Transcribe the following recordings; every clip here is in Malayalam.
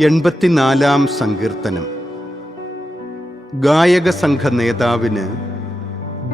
എൺപത്തിനാലാം സങ്കീർത്തനം. ഗായക സംഘ നേതാവിന്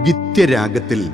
ഗിത്യരാഗത്തിൽ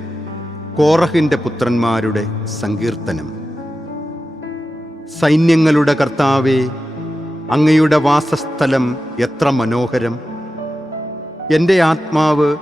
കോറഹിന്റെ പുത്രന്മാരുടെ സങ്കീർത്തനം. സൈന്യങ്ങളുടെ കർത്താവെ അങ്ങയുടെ വാസസ്ഥലം എത്ര മനോഹരം. എന്റെ ആത്മാവ്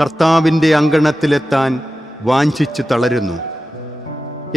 കർത്താവിന്റെ അങ്കണത്തിലെത്താൻ വാഞ്ചിച്ചു തളരുന്നു.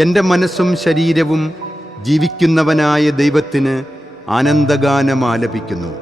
എന്റെ മനസ്സും ശരീരവും ജീവിക്കുന്നവനായ ദൈവത്തിന് ആനന്ദഗാനം ആലപിക്കുന്നു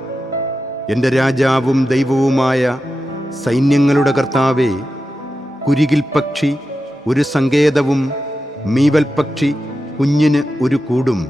എന്റെ രാജാവും ദൈവവുമായ സൈന്യങ്ങളുടെ കർത്താവേ കുരുകിൽ പക്ഷി ഒരു സങ്കേതവും മീവൽ പക്ഷി കുഞ്ഞിന് ഒരു കൂടും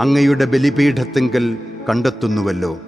അങ്ങയുടെ ബലിപീഠത്തിങ്കൽ കണ്ടെത്തുന്നുവല്ലോ.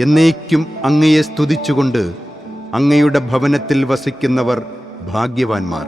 എന്നേക്കും അങ്ങയെ സ്തുതിച്ചുകൊണ്ട് അങ്ങയുടെ ഭവനത്തിൽ വസിക്കുന്നവർ ഭാഗ്യവാന്മാർ.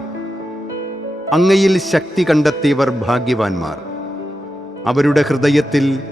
അങ്ങയിൽ ശക്തി കണ്ടെത്തിയവർ ഭാഗ്യവാന്മാർ. അവരുടെ ഹൃദയത്തിൽ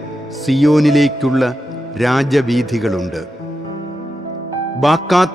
സിയോനിലേക്കുള്ള രാജവീഥികളുണ്ട്.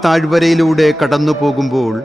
താഴ്വരയിലൂടെ കടന്നു പോകുമ്പോൾ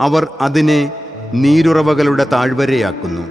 അവർ അതിനെ നീരുറവകളുടെ താഴ്വരയാക്കുന്നു.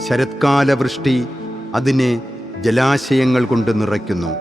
ശരത്കാല വൃഷ്ടി അതിനെ ജലാശയങ്ങൾ കൊണ്ട് നിറയ്ക്കുന്നു.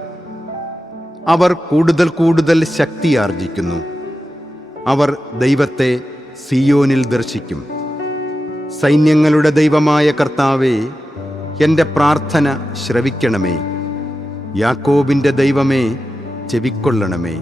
അവർ കൂടുതൽ കൂടുതൽ ശക്തി ആർജിക്കുന്നു. അവർ ദൈവത്തെ സിയോനിൽ ദർശിക്കും. സൈന്യങ്ങളുടെ ദൈവമായ കർത്താവേ എന്റെ പ്രാർത്ഥന ശ്രവിക്കണമേ. യാക്കോബിന്റെ ദൈവമേ ചെവിക്കൊള്ളണമേ.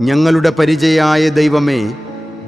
ഞങ്ങളുടെ പരിചയായ ദൈവമേ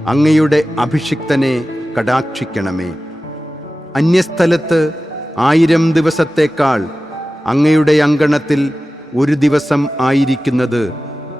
അങ്ങയുടെ അഭിഷിക്തനെ കടാക്ഷിക്കണമേ. അന്യസ്ഥലത്ത് ആയിരം ദിവസത്തേക്കാൾ അങ്ങയുടെ അങ്കണത്തിൽ ഒരു ദിവസം ആയിരിക്കുന്നത്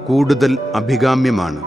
കൂടുതൽ അഭികാമ്യമാണ്.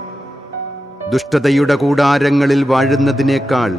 ദുഷ്ടതയുടെ കൂടാരങ്ങളിൽ വാഴുന്നതിനേക്കാൾ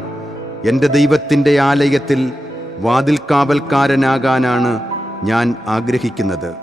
എന്റെ ദൈവത്തിന്റെ ആലയത്തിൽ വാതിൽക്കാവൽക്കാരനാകാനാണ് ഞാൻ ആഗ്രഹിക്കുന്നത്.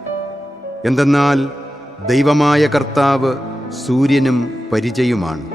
എന്തെന്നാൽ ദൈവമായ കർത്താവ് സൂര്യനും പരിചയുമാണ്.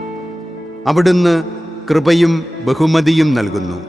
അവിടുന്ന് കൃപയും ബഹുമതിയും നൽകുന്നു.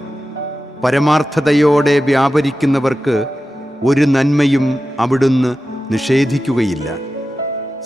പരമാർത്ഥതയോടെ വ്യാപരിക്കുന്നവർക്ക് ഒരു നന്മയും അവിടുന്ന് നിഷേധിക്കുകയില്ല.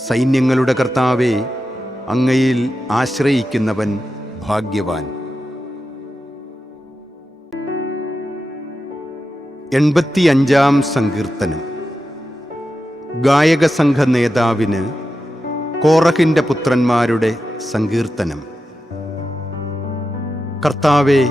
സൈന്യങ്ങളുടെ കർത്താവെ അങ്ങയിൽ ആശ്രയിക്കുന്നവൻ ഭാഗ്യവാൻ. എൺപത്തിയഞ്ചാം സങ്കീർത്തനം. ഗായക സംഘ നേതാവിന് കോറഹിന്റെ പുത്രന്മാരുടെ സങ്കീർത്തനം. കർത്താവെ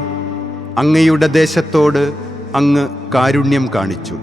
അങ്ങയുടെ ദേശത്തോട് അങ്ങ് കാരുണ്യം കാണിച്ചു.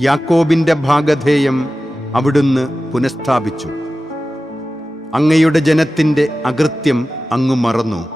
യാക്കോബിന്റെ ഭാഗധേയം അവിടുന്ന് പുനഃസ്ഥാപിച്ചു. അങ്ങയുടെ ജനത്തിന്റെ അകൃത്യം അങ്ങ് മറന്നു.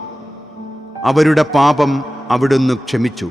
അവരുടെ പാപം അവിടുന്ന് ക്ഷമിച്ചു.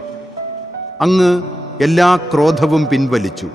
അങ്ങ് എല്ലാ ക്രോധവും പിൻവലിച്ചു.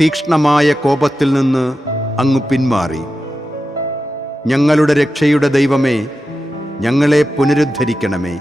തീക്ഷ്ണമായ കോപത്തിൽ നിന്ന് അങ്ങ് പിന്മാറി. ഞങ്ങളുടെ രക്ഷയുടെ ദൈവമേ ഞങ്ങളെ പുനരുദ്ധരിക്കണമേ.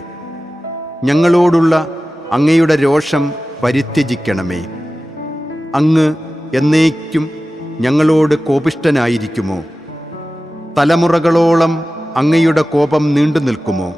ഞങ്ങളോടുള്ള അങ്ങയുടെ രോഷം പരിത്യജിക്കണമേ. അങ്ങ് എന്നേക്കും ഞങ്ങളോട് കോപിഷ്ടനായിരിക്കുമോ തലമുറകളോളം അങ്ങയുടെ കോപം നീണ്ടു നിൽക്കുമോ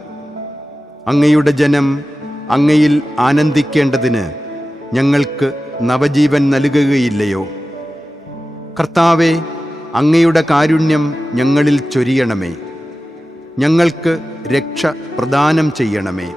അങ്ങയുടെ ജനം അങ്ങയിൽ ആനന്ദിക്കേണ്ടതിന് ഞങ്ങൾക്ക് നവജീവൻ നൽകുകയില്ലയോ? കർത്താവെ അങ്ങയുടെ കാരുണ്യം ഞങ്ങളിൽ ചൊരിയണമേ. ഞങ്ങൾക്ക് രക്ഷ പ്രദാനം ചെയ്യണമേ.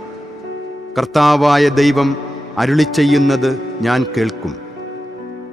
കർത്താവായ ദൈവം അരുളി ചെയ്യുന്നത് ഞാൻ കേൾക്കും.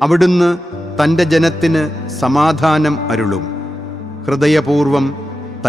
അവിടുന്ന് തന്റെ ജനത്തിന് സമാധാനം അരുളും. ഹൃദയപൂർവം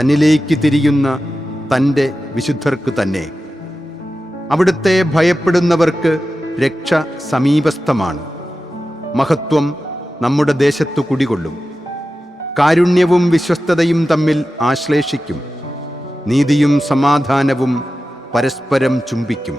തന്നിലേക്ക് തിരിയുന്ന തന്റെ വിശുദ്ധർക്ക് തന്നെ. അവിടുത്തെ ഭയപ്പെടുന്നവർക്ക് രക്ഷ സമീപസ്ഥമാണ്. മഹത്വം നമ്മുടെ ദേശത്തു കുടികൊള്ളും. കാരുണ്യവും വിശ്വസ്തതയും തമ്മിൽ ആശ്ലേഷിക്കും. നീതിയും സമാധാനവും പരസ്പരം ചുംബിക്കും.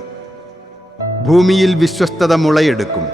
ഭൂമിയിൽ വിശ്വസ്തത മുളയെടുക്കും.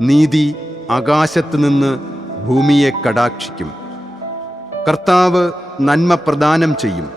നീതി ആകാശത്തു നിന്ന് ഭൂമിയെ കടാക്ഷിക്കും. കർത്താവ് നന്മ പ്രദാനം ചെയ്യും.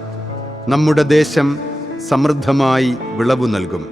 നമ്മുടെ ദേശം സമൃദ്ധമായി വിളവു നൽകും.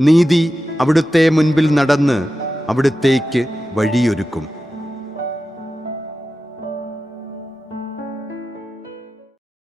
നീതി അവിടുത്തെ മുൻപിൽ നടന്ന് അവിടുത്തേക്ക് വഴിയൊരുക്കും.